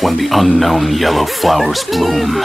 when the unknown yellow flowers bloom.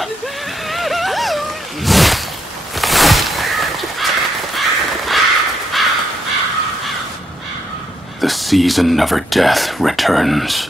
The season of her death returns.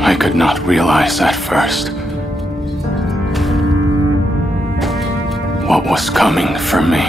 I could not realize at first what was coming for me.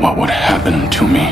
What would happen to me.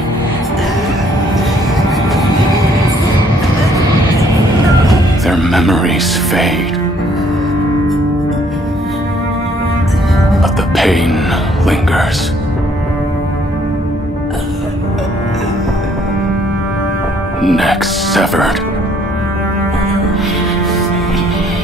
Their memories fade. But the pain lingers. Necks severed.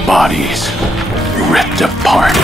Bodies ripped apart.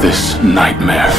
This nightmare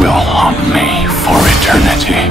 will haunt me for eternity.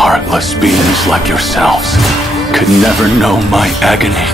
Heartless beings like yourselves could never know my agony.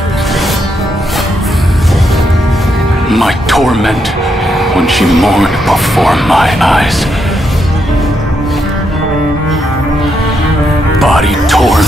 My torment when she mourned before my eyes. Body torn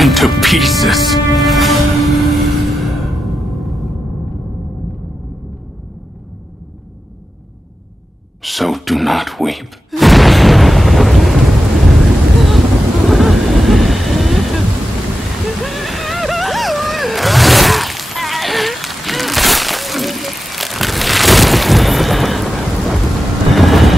into pieces. So do not weep.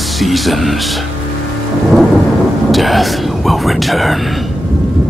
seasons, death will return.